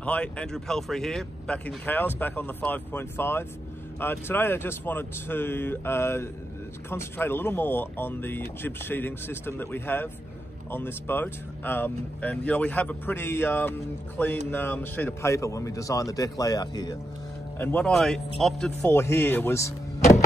Hi, Andrew Palfrey here, back in Cowes, back on the 5.5. Uh, today I just wanted to uh, concentrate a little more on the jib sheeting system that we have on this boat. Um, and you know, we have a pretty um, clean um, sheet of paper when we design the deck layout here. And what I opted for here was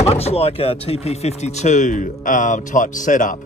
much like a TP52 uh, type setup,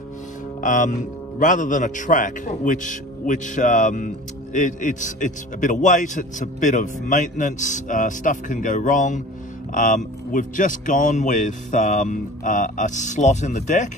um, rather than a track, which which um, it, it's it's a bit of weight, it's a bit of maintenance, uh, stuff can go wrong. Um, we've just gone with um, uh, a slot in the deck,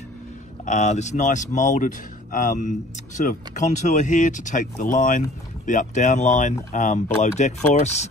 uh, this nice molded um, sort of contour here to take the line, the up-down line um, below deck for us.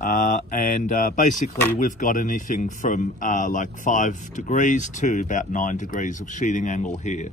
Uh, and uh, basically we've got anything from uh, like five degrees to about nine degrees of sheeting angle here.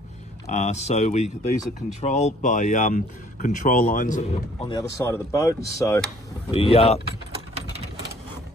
Uh, so we these are controlled by um, control lines on the other side of the boat. So the uh,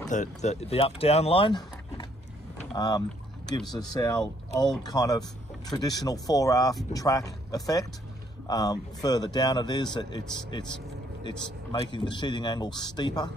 the, the, the up down line um, gives us our old kind of traditional fore aft track effect. Um, further down it is, it, it's it's it's making the sheeting angle steeper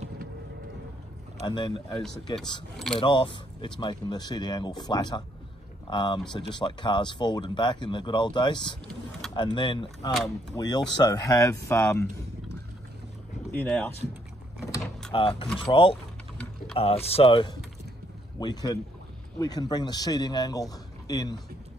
and then as it gets let off it's making the sheeting angle flatter um, so just like cars forward and back in the good old days. And then um, we also have um, in-out uh, control. Uh, so we can, we can bring the sheeting angle in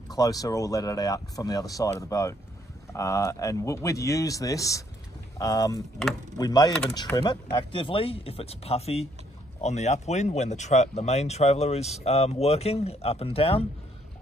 closer or let it out from the other side of the boat. Uh, and we'd use this, um, we, we may even trim it actively if it's puffy on the upwind when the, the main traveller is um, working up and down.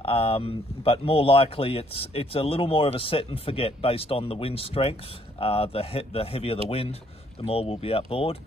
Um, but more likely it's it's a little more of a set and forget based on the wind strength. Uh, the, he the heavier the wind, the more we'll be outboard.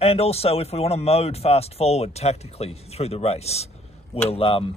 And also if we want to mode fast forward tactically through the race, we'll, um,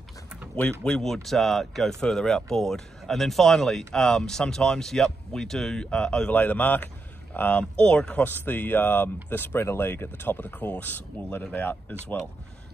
we, we would uh, go further outboard. And then finally, um, sometimes, yep, we do uh, overlay the mark um, or across the, um, the spreader leg at the top of the course, we'll let it out as well.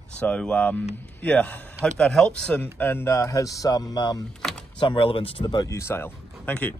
So um, yeah, hope that helps and, and uh, has some, um, some relevance to the boat you sail. Thank you.